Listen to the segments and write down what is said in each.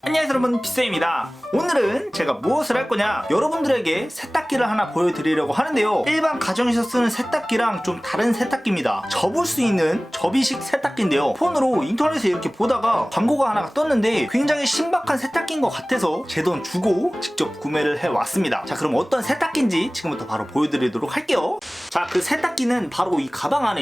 안녕하세요 여러분. 비쌤입니다. 오늘은 제가 무엇을 할 거냐? 여러분들에게 세탁기를 하나 보여드리려고 하는데요. 일반 가정에서 쓰는 세탁기랑 좀 다른 세탁기입니다. 접을 수 있는 접이식 세탁기인데요. 폰으로 인터넷에 이렇게 보다가 광고가 하나가 떴는데 굉장히 신박한 세탁기인 것 같아서 제 돈 주고 직접 구매를 해왔습니다. 자 그럼 어떤 세탁기인지 지금부터 바로 보여드리도록 할게요 자 그 세탁기는 바로 이 가방 안에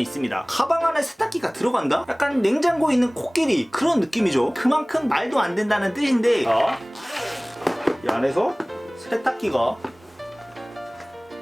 있습니다 가방 안에 세탁기가 들어간다? 약간 냉장고에 있는 코끼리 그런 느낌이죠 그만큼 말도 안 된다는 뜻인데 자, 이 안에서 세탁기가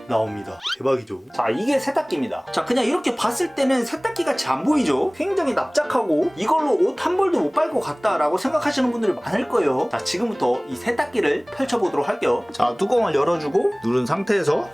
나옵니다. 대박이죠. 자, 이게 세탁기입니다. 자, 그냥 이렇게 봤을 때는 세탁기 같이 안 보이죠? 굉장히 납작하고 이걸로 옷 한 벌도 못 빨고 갔다라고 생각하시는 분들이 많을 거예요. 자, 지금부터 이 세탁기를 펼쳐보도록 할게요. 자, 뚜껑을 열어주고 누른 상태에서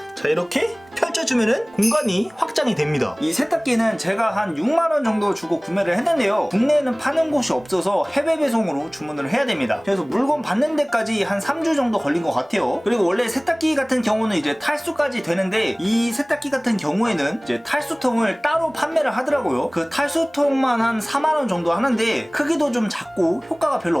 자 이렇게 펼쳐주면은 공간이 확장이 됩니다. 이 세탁기는 제가 한 6만원 정도 주고 구매를 했는데요. 국내에는 파는 곳이 없어서 해외 배송으로 주문을 해야 됩니다. 그래서 물건 받는 데까지 한 3주 정도 걸린 것 같아요. 그리고 원래 세탁기 같은 경우는 이제 탈수까지 되는데 이 세탁기 같은 경우에는 이제 탈수통을 따로 판매를 하더라고요. 그 탈수통만 한 4만원 정도 하는데 크기도 좀 작고 효과가 별로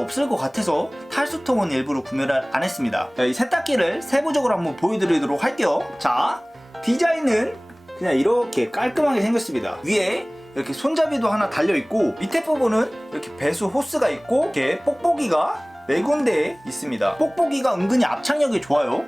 없을 것 같아서 탈수통은 일부러 구매를 안 했습니다. 자, 이 세탁기를 세부적으로 한번 보여드리도록 할게요. 자, 디자인은 그냥 이렇게 깔끔하게 생겼습니다. 위에 이렇게 손잡이도 하나 달려 있고 밑에 부분은 이렇게 배수 호스가 있고 이렇게 뽁뽁이가 네 군데에 있습니다. 뽁뽁이가 은근히 압착력이 좋아요.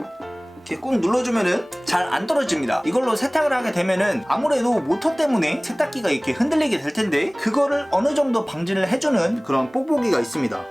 이렇게 꾹 눌러주면은 잘 안 떨어집니다. 이걸로 세탁을 하게 되면은 아무래도 모터 때문에 세탁기가 이렇게 흔들리게 될 텐데 그거를 어느 정도 방지를 해주는 그런 뽁뽁이가 있습니다.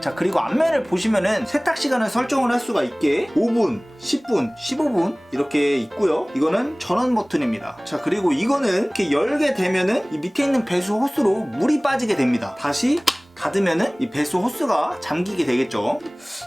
자 그리고 앞면을 보시면은 세탁 시간을 설정을 할 수가 있게 5분, 10분, 15분 이렇게 있고요. 이거는 전원 버튼입니다. 자 그리고 이거는 이렇게 열게 되면은 이 밑에 있는 배수 호스로 물이 빠지게 됩니다. 다시 닫으면은 이 배수 호스가 잠기게 되겠죠.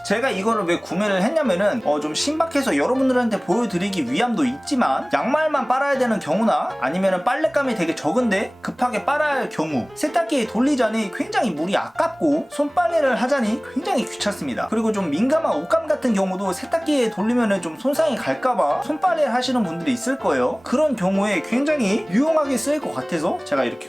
제가 이거를 왜 구매를 했냐면은 어, 좀 신박해서 여러분들한테 보여드리기 위함도 있지만 양말만 빨아야 되는 경우나 아니면은 빨랫감이 되게 적은데 급하게 빨아야 할 경우 세탁기에 돌리자니 굉장히 물이 아깝고 손빨래를 하자니 굉장히 귀찮습니다. 그리고 좀 민감한 옷감 같은 경우도 세탁기에 돌리면은 좀 손상이 갈까봐 손빨래를 하시는 분들이 있을 거예요. 그런 경우에 굉장히 유용하게 쓰일 것 같아서 제가 이렇게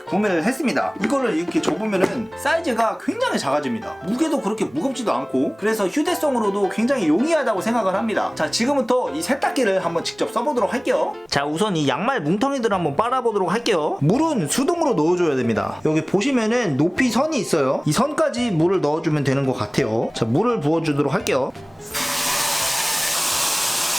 구매를 했습니다. 이거를 이렇게 접으면은 사이즈가 굉장히 작아집니다. 무게도 그렇게 무겁지도 않고 그래서 휴대성으로도 굉장히 용이하다고 생각을 합니다. 자 지금부터 이 세탁기를 한번 직접 써보도록 할게요. 자 우선 이 양말 뭉텅이들 한번 빨아보도록 할게요. 물은 수동으로 넣어줘야 됩니다. 여기 보시면은 높이 선이 있어요. 이 선까지 물을 넣어주면 되는 것 같아요. 자 물을 부어주도록 할게요.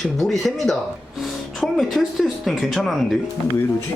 지금 물이 셉니다. 처음에 테스트 했을 땐 괜찮았는데? 왜 이러지?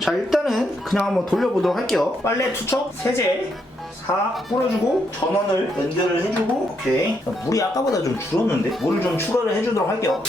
자 일단은 그냥 한번 돌려보도록 할게요. 빨래 투척 세제 싹 뿌려주고 전원을 연결을 해주고 오케이. 자, 물이 아까보다 좀 줄었는데? 물을 좀 추가를 해주도록 할게요.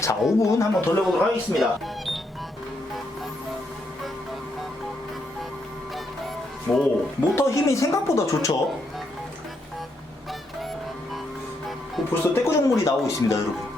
자 5분 한번 돌려보도록 하겠습니다. 오 모터 힘이 생각보다 좋죠 벌써 떼꾸정물이 나오고 있습니다 여러분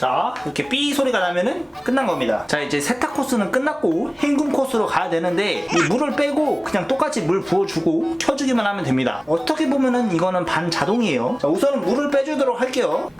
자 이렇게 삐 소리가 나면은 끝난 겁니다. 자 이제 세탁 코스는 끝났고 헹굼 코스로 가야 되는데 이 물을 빼고 그냥 똑같이 물 부어주고 켜주기만 하면 됩니다. 어떻게 보면은 이거는 반 자동이에요. 자 우선은 물을 빼주도록 할게요.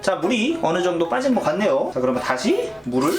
자 물이 어느 정도 빠진 것 같네요. 자 그러면 다시 물을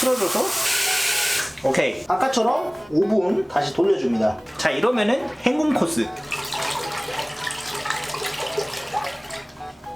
틀어줘서 오케이. 아까처럼 5분 다시 돌려줍니다. 자 이러면은 헹굼 코스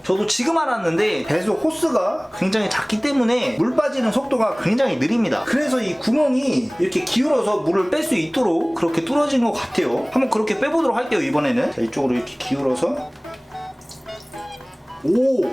저도 지금 알았는데 배수 호스가 굉장히 작기 때문에 물 빠지는 속도가 굉장히 느립니다. 그래서 이 구멍이 이렇게 기울어서 물을 뺄 수 있도록 그렇게 뚫어진 것 같아요. 한번 그렇게 빼보도록 할게요, 이번에는. 자, 이쪽으로 이렇게 기울어서. 오!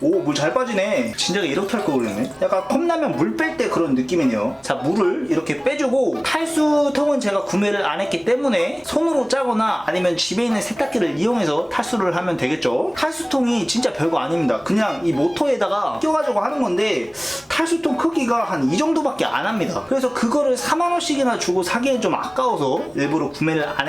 오 물 잘 빠지네. 진작에 이렇게 할 걸 그랬네. 약간 컵라면 물 뺄 때 그런 느낌이네요. 자 물을 이렇게 빼주고 탈수통은 제가 구매를 안 했기 때문에 손으로 짜거나 아니면 집에 있는 세탁기를 이용해서 탈수를 하면 되겠죠. 탈수통이 진짜 별거 아닙니다. 그냥 이 모터에다가 껴가지고 하는 건데 탈수통 크기가 한 이 정도밖에 안 합니다. 그래서 그거를 4만원씩이나 주고 사기엔 좀 아까워서 일부러 구매를 안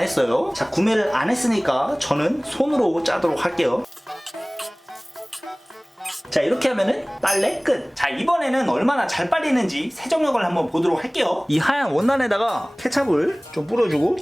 했어요. 자 구매를 안 했으니까 저는 손으로 짜도록 할게요 자 이렇게 하면은 빨래 끝. 자 이번에는 얼마나 잘 빨리는지 세정력을 한번 보도록 할게요. 이 하얀 원단에다가 케찹을 좀 뿌려주고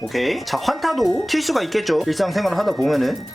오케이. 자 환타도 튈 수가 있겠죠. 일상생활을 하다 보면은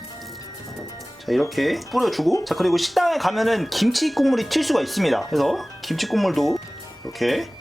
자 이렇게 뿌려주고 자 그리고 식당에 가면은 김치 국물이 튈 수가 있습니다. 그래서 김치 국물도 이렇게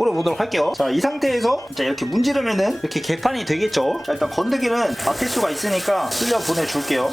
뿌려보도록 할게요. 자, 이 상태에서 자, 이렇게 문지르면은 이렇게 개판이 되겠죠. 자, 일단 건더기는 막힐 수가 있으니까 쓸려 보내줄게요.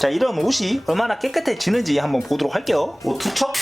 자, 이런 옷이 얼마나 깨끗해지는지 한번 보도록 할게요. 옷두 척.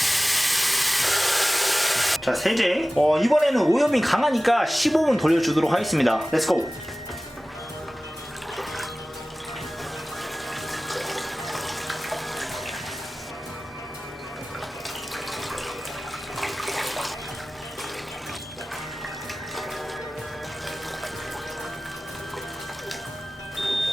자, 세제. 어, 이번에는 오염이 강하니까 15분 돌려주도록 하겠습니다. 렛츠고.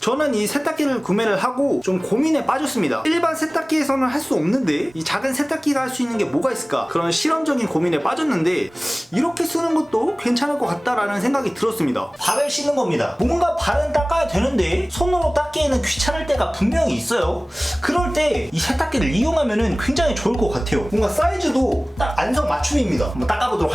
저는 이 세탁기를 구매를 하고 좀 고민에 빠졌습니다. 일반 세탁기에서는 할 수 없는데 이 작은 세탁기가 할 수 있는 게 뭐가 있을까? 그런 실험적인 고민에 빠졌는데 이렇게 쓰는 것도 괜찮을 것 같다라는 생각이 들었습니다. 발을 씻는 겁니다. 뭔가 발은 닦아야 되는데 손으로 닦기에는 귀찮을 때가 분명히 있어요. 그럴 때 이 세탁기를 이용하면 굉장히 좋을 것 같아요. 뭔가 사이즈도 딱 안성 맞춤입니다. 한번 닦아보도록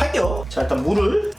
할게요. 자 일단 물을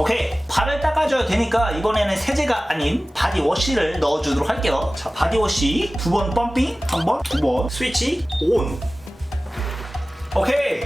오케이. 발을 닦아줘야 되니까 이번에는 세제가 아닌 바디워시를 넣어주도록 할게요. 자 바디워시 두 번 펌핑 한 번 두 번. 스위치 온. 오케이.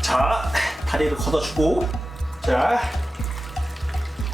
자 다리를 걷어주고. 자.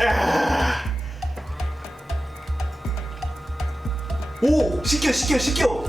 아. 오 씻겨 씻겨 씻겨.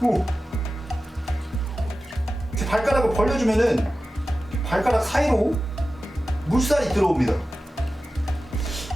오 발가락을 벌려주면은 발가락 사이로 물살이 들어옵니다.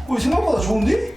오, 생각보다 좋은데?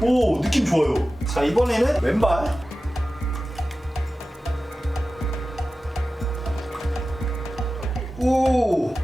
오, 느낌 좋아요. 자, 이번에는 왼발. 오.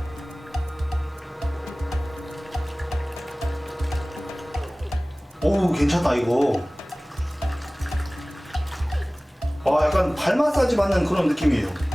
오, 괜찮다, 이거. 아, 약간 발 마사지 받는 그런 느낌이에요.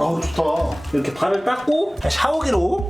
아우 좋다. 이렇게 발을 닦고 샤워기로 샥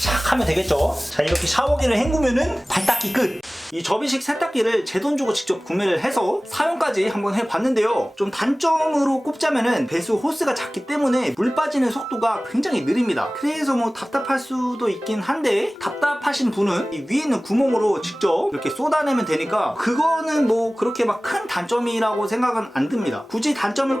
하면 되겠죠? 자 이렇게 샤워기를 헹구면은 발 닦기 끝. 이 접이식 세탁기를 제 돈 주고 직접 구매를 해서 사용까지 한번 해봤는데요. 좀 단점으로 꼽자면은 배수 호스가 작기 때문에 물 빠지는 속도가 굉장히 느립니다. 그래서 뭐 답답할 수도 있긴 한데 답답하신 분은 이 위에 있는 구멍으로 직접 이렇게 쏟아내면 되니까 그거는 뭐 그렇게 막 큰 단점이라고 생각은 안 듭니다. 굳이 단점을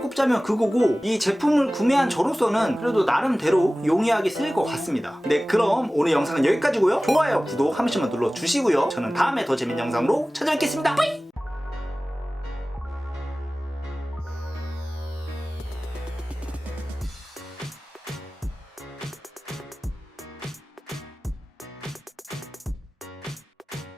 꼽자면 그거고 이 제품을 구매한 저로서는 그래도 나름대로 용이하게 쓸 것 같습니다. 네 그럼 오늘 영상은 여기까지고요. 좋아요 구독 한 번씩만 눌러주시고요. 저는 다음에 더 재밌는 영상으로 찾아뵙겠습니다. 빠이!